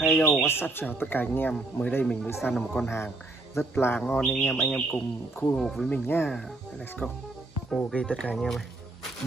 Hello, what's up? Chào tất cả anh em. Mới đây mình mới săn được một con hàng. Rất là ngon anh em, anh em cùng khu hộp với mình nhá. Let's go. Ok tất cả anh em ơi.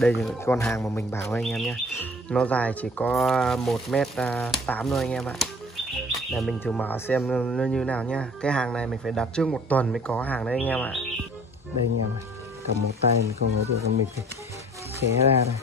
Đây là con hàng mà mình bảo với anh em nhá. Nó dài chỉ có 1m8 à, thôi anh em ạ. Để mình thử mở xem nó như nào nhá. Cái hàng này mình phải đặt trước một tuần mới có hàng đấy anh em ạ. Đây anh em ơi. Cầm một tay mình không lấy được mình phải xé ra này.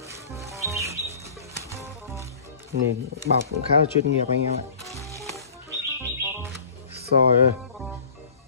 Nên bọc cũng khá là chuyên nghiệp anh em ạ. Rồi ơi.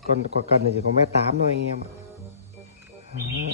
Con quả cần này chỉ có mét tám thôi anh em ạ.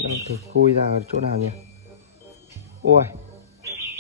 Đâu thử khui ra ở chỗ nào nhỉ? Ui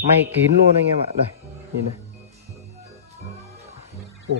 May kín luôn anh em ạ. Đây nhìn này. Ồ.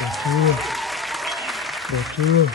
Đẹp chưa? Đẹp chưa?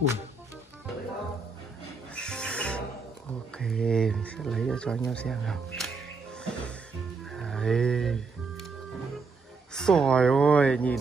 Ui. Ok, mình sẽ lấy ra cho anh em xem nào. Sỏi ôi, nhìn.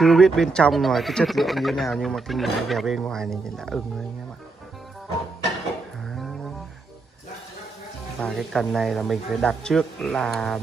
Chưa biết bên trong ngoài cái chất lượng như thế nào Nhưng mà cái nhìn vẻ bên ngoài này đã ưng rồi anh em ạ Đó. Và cái cần này là mình phải đặt trước là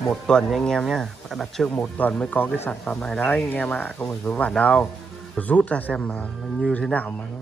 một tuần nha anh em nhé Phải đặt trước một tuần mới có cái sản phẩm này đấy anh em ạ. Không phải vớ vẩn đâu. Rút ra xem mà nó như thế nào mà nó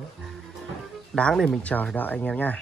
đáng để mình chờ đợi anh em nha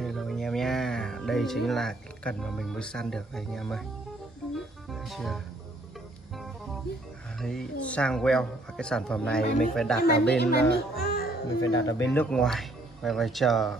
hello anh em nha đây chính là cái cần mà mình mới săn được anh em ơi chưa? Đấy, sang well và cái sản phẩm này mình phải đặt ở bên uh, mình phải đặt ở bên nước ngoài. Phải phải chờ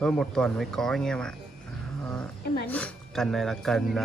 hơn một tuần mới có anh em ạ. Cần này là cần uh,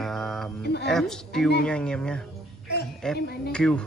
FQ nha anh em nha. Cần FQ uh,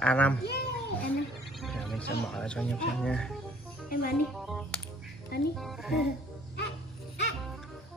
A5 Để mình sẽ mở ra cho anh em xem nha.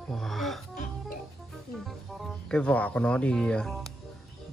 Wow. Cái vỏ của nó thì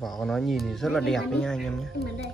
vỏ của nó nhìn thì rất là đẹp đấy nha anh em nhé. đây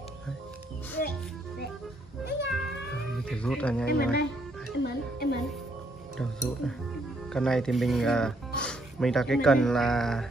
Mình thử rút ra nha anh em ơi. đây Đầu rút này. Cần này thì mình à, mình đặt cái cần là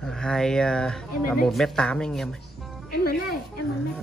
à, hai là một mét tám anh em ơi. em ăn đây em ăn đây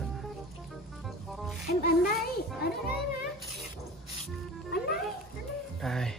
em ăn đây ở đây đây mà ăn đây Đây.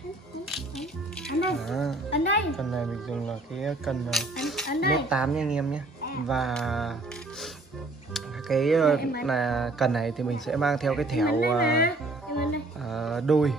ăn đây Đó. ăn đây. Cần này mình dùng là cái cần mét tám nha anh em nhé. Và cái ờ, là cần này thì mình sẽ mang theo cái thẻo mà. Em ăn đây. à, đôi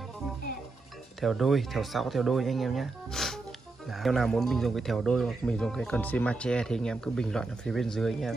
đôi thèo sáu thèo đôi nha anh em nhé. Nếu nào muốn mình dùng cái thèo đôi hoặc mình dùng cái cần Simache thì anh em cứ bình luận ở phía bên dưới nha.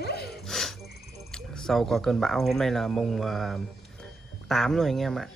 Sau có cơn bão hôm nay là mùng uh, 8 rồi anh em ạ.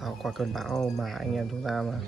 Sau qua cơn bão mà anh em chúng ta mà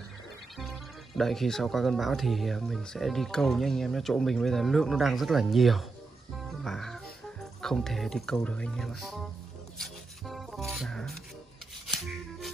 đợi khi sau qua cơn bão thì à, mình sẽ đi câu nhé anh em nhé chỗ mình bây giờ nước nó đang rất là nhiều và không thể đi câu được anh em ạ. Đó.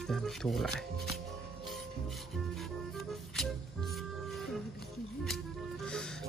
Để mình thu lại.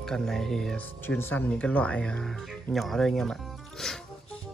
Cần này thì chuyên săn những cái loại à, nhỏ đây anh em ạ.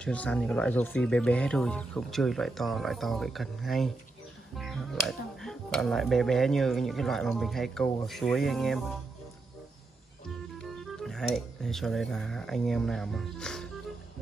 Chuyên săn những cái loại rô phi bé bé thôi Không chơi loại to, loại to cái cần ngay Loại, loại, loại bé bé như những cái loại mà mình hay câu ở suối anh em. Đấy, thế cho đây là anh em nào mà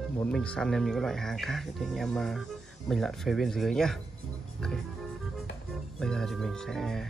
muốn mình săn em những cái loại hàng khác thì anh em à, mình lại phía bên dưới nhá. Ok. Bây giờ thì mình sẽ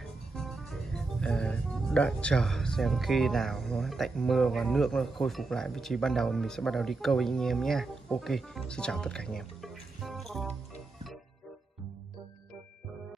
uh, đợi chờ xem khi nào nó tạnh mưa và nước nó khôi phục lại. Vị trí ban đầu mình sẽ bắt đầu đi câu với anh em nhé ok xin chào tất cả anh em.